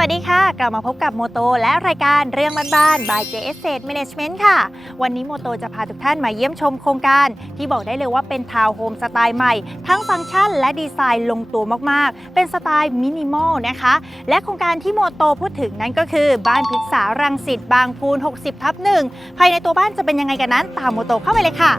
วัสดีค่ะ กลับมาพบกับโมโตและรายการเรื่องบ้านๆ by JS s a t Management ค่ะ วันนี้โมโตจะพาทุกท่านมาเยี่ยมชมโครงการ ที่บอกได้เลยว่าเป็นทาวน์โฮมสไตล์ใหม่ ทั้งฟังก์ชันและดีไซน์ลงตัวมากๆ เป็นสไตล์มินิมอลนะคะ และโครงการที่โมโตพูดถึงนั้นก็คือ บ้านพฤกษารังสิตบางพูน 60ทับหนึ่งภายในตัวบ้านจะเป็นยังไงกันนั้น ตามโมโตเข้าไปเลยค่ะ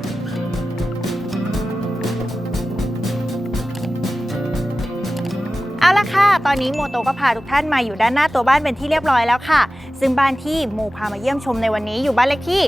เอาละค่ะ ตอนนี้โมโตก็พาทุกท่านมาอยู่ด้านหน้าตัวบ้านเป็นที่เรียบร้อยแล้วค่ะ ซึ่งบ้านที่โมพามาเยี่ยมชมในวันนี้อยู่บ้านเลขที่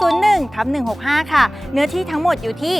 601ทับ165 ค่ะ เนื้อที่ทั้งหมดอยู่ที่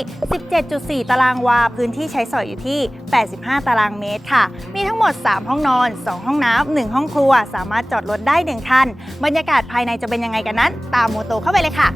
17.4 ตารางวา พื้นที่ใช้สอยอยู่ที่ 85 ตารางเมตรค่ะ มีทั้งหมด 3 ห้องนอน 2 ห้องน้ำ1ห้องครัว สามารถจอดรถได้ 1 คัน บรรยากาศภายในจะเป็นยังไงกันนั้น ตามโมโตเข้าไปเลยค่ะ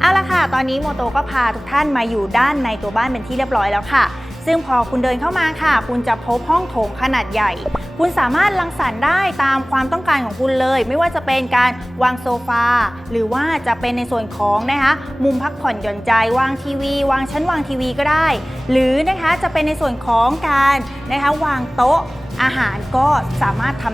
เอาละค่ะ ตอนนี้โมโตก็พาทุกท่านมาอยู่ด้านในตัวบ้านเป็นที่เรียบร้อยแล้วค่ะ ซึ่งพอคุณเดินเข้ามาค่ะ คุณจะพบห้องโถงขนาดใหญ่ คุณสามารถรังสรรค์ได้ตามความต้องการของคุณเลย ไม่ว่าจะเป็นการวางโซฟา หรือว่าจะเป็นในส่วนของนะคะมุมพักผ่อนหย่อนใจ วางทีวี วางชั้นวางทีวีก็ได้ หรือนะคะจะเป็นในส่วนของการนะคะวางโต๊ะ อาหารก็สามารถท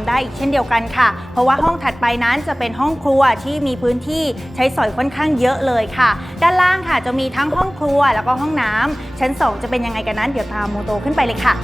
ำได้อีกเช่นเดียวกันค่ะ เพราะว่าห้องถัดไปนั้นจะเป็นห้องครัวที่มีพื้นที่ใช้สอยค่อนข้างเยอะเลยค่ะ ด้านล่างค่ะจะมีทั้งห้องครัวแล้วก็ห้องน้ำชั้น 2 จะเป็นยังไงกันนั้นเดี๋ยวตามโมโตขึ้นไปเลยค่ะ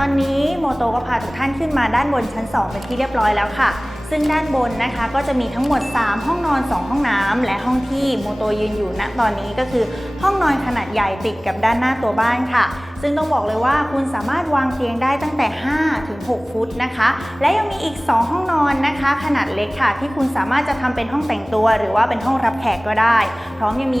อาละค่ะตอนนี้โมโตก็พาทุกท่านขึ้นมาด้านบนชั้น 2 เป็นที่เรียบร้อยแล้วค่ะ ซึ่งด้านบนนะคะก็จะมีทั้งหมด 3 ห้องนอน 2 ห้องน้ำและห้องที่โมโตยืนอยู่ณตอนนี้ก็คือห้องนอนขนาดใหญ่ติดกับด้านหน้าตัวบ้านค่ะ ซึ่งต้องบอกเลยว่าคุณสามารถวางเตียงได้ตั้งแต่ 5 ถึง 6 ฟุตนะคะ และยังมีอีก 2 ห้องนอนนะคะ ขนาดเล็กค่ะ ที่คุณสามารถจะทำเป็นห้องแต่งตัว หรือว่าเป็นห้องรับแขกก็ได้ พร้อมยังมี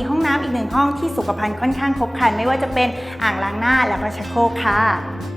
ห้องน้ำอีกหนึ่งห้องที่สุขภัณฑ์ค่อนข้างครบครันไม่ว่าจะเป็นอ่างล้างหน้าและก็ชักโครกค่ะ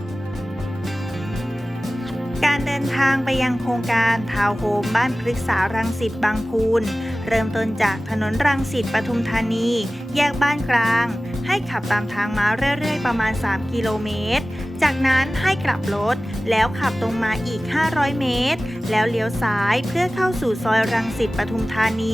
การเดินทางไปยังโครงการทาวน์โฮมบ้านพฤกษารังสิตบางพูน เริ่มต้นจากถนนรังสิตปทุมธานี แยกบ้านกลาง ให้ขับตามทางมาเรื่อยๆ ประมาณ 3 กิโลเมตร จากนั้นให้กลับรถ แล้วขับตรงมาอีก 500 เมตร แล้วเลี้ยวซ้ายเพื่อเข้าสู่ซอยรังสิตปทุมธานี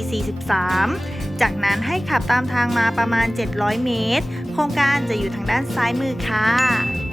43 จากนั้นให้ขับตามทางมาประมาณ 700 เมตร โครงการจะอยู่ทางด้านซ้ายมือค่ะ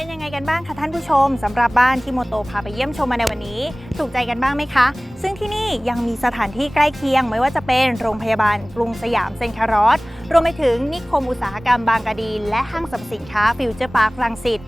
เป็นยังไงกันบ้างคะท่านผู้ชมสำหรับบ้านที่โมโตพาไปเยี่ยมชมมาในวันนี้ ถูกใจกันบ้างไหมคะ ซึ่งที่นี่ยังมีสถานที่ใกล้เคียง ไม่ว่าจะเป็นโรงพยาบาลกรุงสยามเซ็นคารอสรวมไปถึงนิคมอุตสาหกรรมบางกะดี และห้างสรรพสินค้าฟิวเจอร์พาร์คลังสิต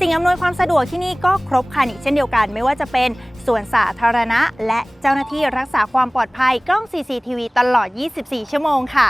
สิ่งอำนวยความสะดวกที่นี่ก็ครบครันอีกเช่นเดียวกัน ไม่ว่าจะเป็นสวนสาธารณะ และเจ้าหน้าที่รักษาความปลอดภัยกล้อง CCTV ตลอด 24 ชั่วโมงค่ะ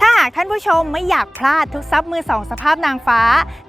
ถ้าากท่านผู้ชมไม่อยากพลาดทุกซับมือสองสภาพนางฟ้า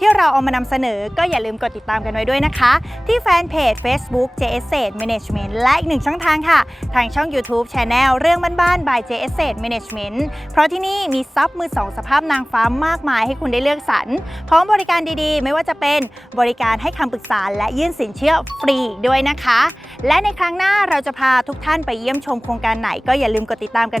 ที่เราเอามานำเสนอก็อย่าลืมกดติดตามกันไว้ด้วยนะคะ ที่แฟนเพจ Facebook JS Management และอีกหนึ่งช่องทางค่ะ ทางช่อง YouTube Channel เรื่องบ้านๆ by JS Management เพราะที่นี่มีซับมือสองสภาพนางฟ้ามากมายให้คุณได้เลือกสรรพร้อมบริการดีๆ ไม่ว่าจะเป็นบริการให้คำปรึกษาและยื่นสินเชื่อฟรีอีกด้วยนะคะ และในครั้งหน้าเราจะพาทุกท่านไปเยี่ยมชมโครงการไหน ก็อย่าลืมกดติดตามกัน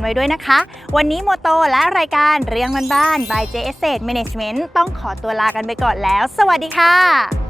ไว้ด้วยนะคะ วันนี้โมโตและรายการเรื่องบ้านๆ by JS Management ต้องขอตัวลากันไปก่อนแล้ว สวัสดีค่ะ